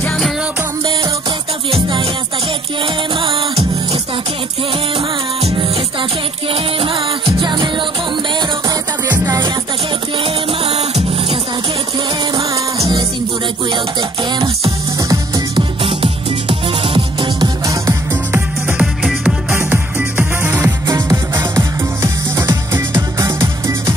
Llamen los bomberos que esta fiesta ya hasta que quema, hasta que quema, hasta que quema. Llamen los bomberos que esta fiesta ya hasta que quema, hasta que quema. De cintura y cuidado te quemas.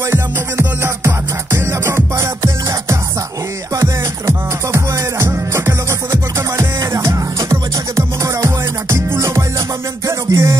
baila moviendo las patas. Que la pamparate en la casa. Pa' dentro, pa' afuera. Pa' que lo gozo de cualquier manera. Aprovecha que estamos en hora buena. Aquí tú lo bailas, mami, aunque no quieras.